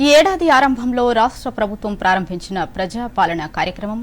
ఈ ఏడాది ఆరంభంలో రాష్ట్ర ప్రభుత్వం ప్రారంభించిన ప్రజాపాలన కార్యక్రమం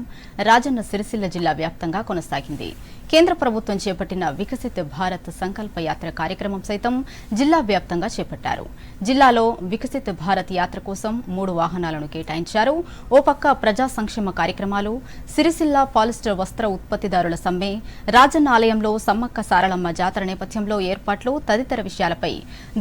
రాజన్న సిరిసిల్ల జిల్లా వ్యాప్తంగా కొనసాగింది. కేంద్ర ప్రభుత్వం చేపట్టిన వికసిత్ భారత్ సంకల్ప యాత్ర కార్యక్రమం సైతం జిల్లా వ్యాప్తంగా చేపట్టారు. జిల్లాలో వికసిత్ భారత్ యాత్ర కోసం మూడు వాహనాలను కేటాయించారు. ఓ పక్క ప్రజా సంక్షేమ కార్యక్రమాలు సిరిసిల్ల పాలిస్టర్ వస్త్ర ఉత్పత్తిదారుల సమ్మె రాజన్న ఆలయంలో సమ్మక్క సారలమ్మ జాతర నేపథ్యంలో ఏర్పాట్లు తదితర విషయాలపై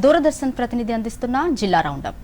దూరదర్శన్ ప్రతినిధి అందిస్తున్న జిల్లా రౌండప్.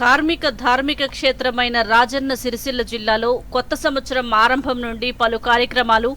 కార్మిక ధార్మిక క్షేత్రమైన రాజన్న సిరిసిల్ల జిల్లాలో కొత్త సంవత్సరం ఆరంభం నుండి పలు కార్యక్రమాలు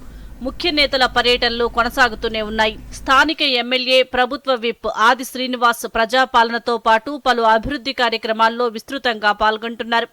ముఖ్య నేతల పర్యటనలు కొనసాగుతూనే ఉన్నాయి. స్థానిక ఎమ్మెల్యే ప్రభుత్వ విప్ ఆది శ్రీనివాస్ ప్రజాపాలనతో పాటు పలు అభివృద్ధి కార్యక్రమాల్లో విస్తృతంగా పాల్గొంటున్నారు.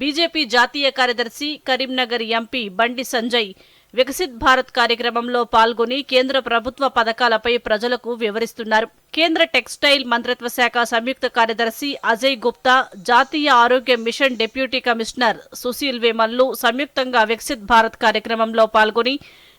బీజేపీ జాతీయ కార్యదర్శి కరీంనగర్ ఎంపీ బండి సంజయ్ వికసిత్ భారత్ కార్యక్రమంలో పాల్గొని కేంద్ర ప్రభుత్వ పథకాలపై ప్రజలకు వివరిస్తున్నారు కేంద్ర టెక్స్టైల్ మంత్రిత్వ శాఖ సంయుక్త కార్యదర్శి అజయ్ గుప్తా జాతీయ ఆరోగ్య mission deputy commissioner Sushil Vemallu సంయుక్తంగా వికసిత్ భారత్ కార్యక్రమంలో పాల్గొని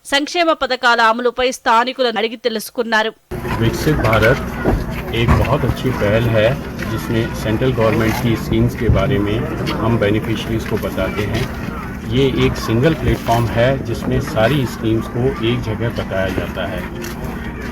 సంక్షేమ పథకాల అమలుపై స్థానికులను అడిగి తెలుసుకున్నారు विकसित भारत एक बहुत अच्छी पहल है जिसमें सेंट्रल गवर्नमेंट की स्कीम्स के बारे में हम बेनिफिशरीज को बताते हैं ये एक सिंगल प्लेटफॉर्म है जिसमें सारी स्कीम्स को एक जगह बताया जाता है।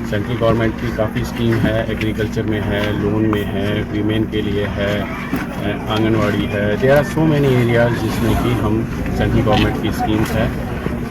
सेंट्रल गवर्नमेंट की काफ़ी स्कीम है एग्रीकल्चर में है लोन में है वीमेन के लिए है आंगनवाड़ी है। There are so many areas जिसमें कि हम सेंट्रल गवर्नमेंट की स्कीम्स हैं।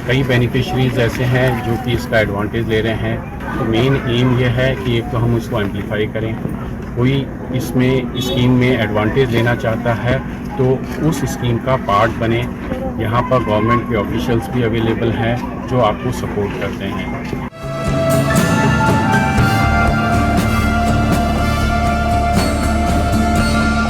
कई बेनिफिशरीज ऐसे हैं जो कि इसका एडवांटेज ले रहे हैं। तो मेन एम यह है कि एक तो हम उसको एम्पलीफाई करें। कोई इसमें स्कीम में एडवांटेज लेना चाहता है तो उस स्कीम का पार्ट बने। यहाँ पर गवर्नमेंट के ऑफिशियल्स भी अवेलेबल हैं जो आपको सपोर्ट करते हैं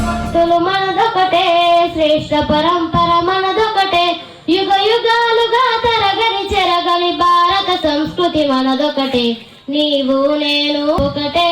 భక్తులు మనదొకటే శ్రేష్ఠ పరంపర మనదొకటే యుగ యుగాలుగా తరగని చెరగని భారత సంస్కృతి మనదొకటే నీవు నేను ఒకటే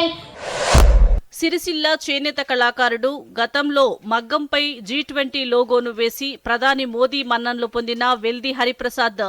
సిరిసిల్ల చేనేత కళాకారుడు గతంలో మగ్గంపై జీ ట్వంటీ లోగోను వేసి ప్రధాని మోదీ మన్ననలు పొందిన వెల్ది హరిప్రసాద్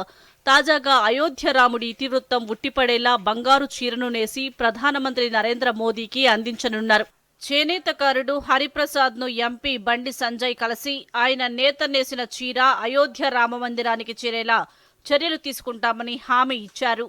తాజాగా అయోధ్య రాముడి ఇతివృత్తం ఉట్టిపడేలా బంగారు చీరను నేసి ప్రధానమంత్రి నరేంద్ర మోదీకి అందించనున్నారు. చేనేతకారుడు హరిప్రసాద్ను ఎంపీ బండి సంజయ్ కలిసి ఆయన నేత నేసిన చీర అయోధ్య రామ మందిరానికి చేరేలా చర్యలు తీసుకుంటామని హామీ ఇచ్చారు.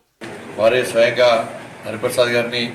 వారే స్వయంగా హరిప్రసాద్ గారిని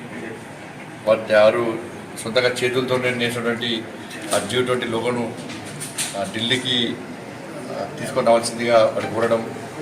వారి వారు సొంతంగా చేతులతో నేసినటువంటి ఆ జియో ట్వంటీ లోగోను ఆ ఢిల్లీకి తీసుకొని రావాల్సిందిగా వాడు కోరడం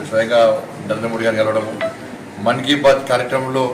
స్వయంగా నరేంద్ర మోడీ గారు కలవడము మన్ కీ బాత్ కార్యక్రమంలో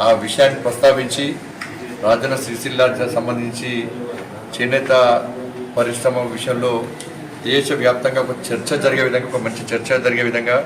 ఆ విషయాన్ని ప్రస్తావించి రాజన్న సిరిసిల్ల సంబంధించి చేనేత పరిశ్రమ విషయంలో దేశవ్యాప్తంగా ఒక చర్చ జరిగే విధంగా ఒక మంచి చర్చ జరిగే విధంగా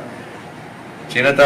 చేనేత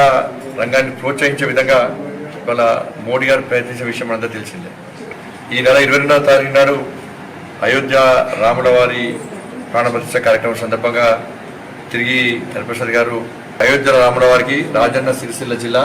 రంగాన్ని ప్రోత్సహించే విధంగా ఇవాళ మోడీ గారు ప్రయత్నించే విషయం మనంతా తెలిసిందే. ఈ నెల ఇరవై రెండవ తారీఖు నాడు అయోధ్య రాముల వారి ప్రాణప్రతిష్ఠ కార్యక్రమం సందర్భంగా తిరిగి హరిప్రసాద్ గారు అయోధ్య రాముల వారికి రాజన్న సిరిసిల్ల జిల్లా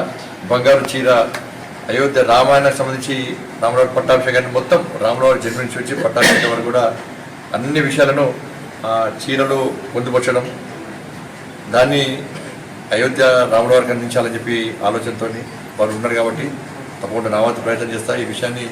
బంగారు చీర అయోధ్య రామాయణకు సంబంధించి రాములవారి పట్టాభిషేకాన్ని మొత్తం రాములవారి జన్మ నుంచి వచ్చి పట్టాభిషేకం వరకు కూడా అన్ని విషయాలను చీరలు పొందుపరచడం దాన్ని అయోధ్య రాముల వారికి అందించాలని చెప్పి ఆలోచనతో వారు ఉన్నారు కాబట్టి తప్పకుండా నా ప్రయత్నం చేస్తా. ఈ విషయాన్ని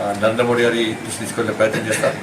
నరేంద్ర గారి దృష్టి తీసుకెళ్ళే ప్రయత్నం చేస్తారు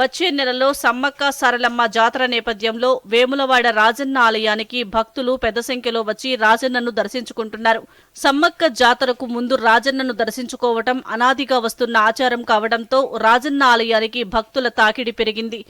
వచ్చే నెలలో సమ్మక్క సరళమ్మ జాతర నేపథ్యంలో వేములవాడ రాజన్న ఆలయానికి భక్తులు పెద్ద సంఖ్యలో వచ్చి రాజన్నను దర్శించుకుంటున్నారు. సమ్మక్క జాతరకు ముందు రాజన్నను దర్శించుకోవటం అనాదిగా వస్తున్న ఆచారం కావడంతో రాజన్న ఆలయానికి భక్తుల తాకిడి పెరిగింది.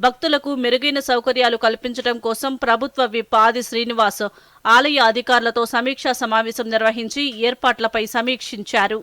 భక్తులకు మెరుగైన సౌకర్యాలు కల్పించడం కోసం ప్రభుత్వ విప్ ఆది శ్రీనివాస్ ఆలయ అధికారులతో సమీక్షా సమావేశం నిర్వహించి ఏర్పాట్లపై సమీక్షించారు.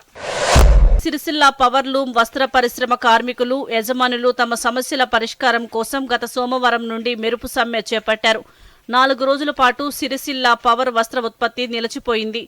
సిరిసిల్ల పవర్లూమ్ వస్త్ర పరిశ్రమ కార్మికులు యజమానులు తమ సమస్యల పరిష్కారం కోసం గత సోమవారం నుండి మెరుపు సమ్మె చేపట్టారు. నాలుగు రోజుల పాటు సిరిసిల్ల పవర్ వస్త్ర ఉత్పత్తి నిలిచిపోయింది.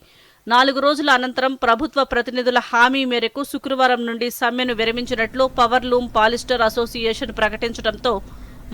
నాలుగు రోజుల అనంతరం ప్రభుత్వ ప్రతినిధుల హామీ మేరకు శుక్రవారం నుండి సమ్మెను విరమించినట్లు పవర్ లూమ్ పాలిస్టర్ అసోసియేషన్ ప్రకటించడంతో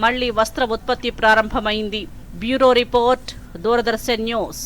మళ్ళీ వస్త్ర ఉత్పత్తి ప్రారంభమైంది. Bureau report Doordarshan news.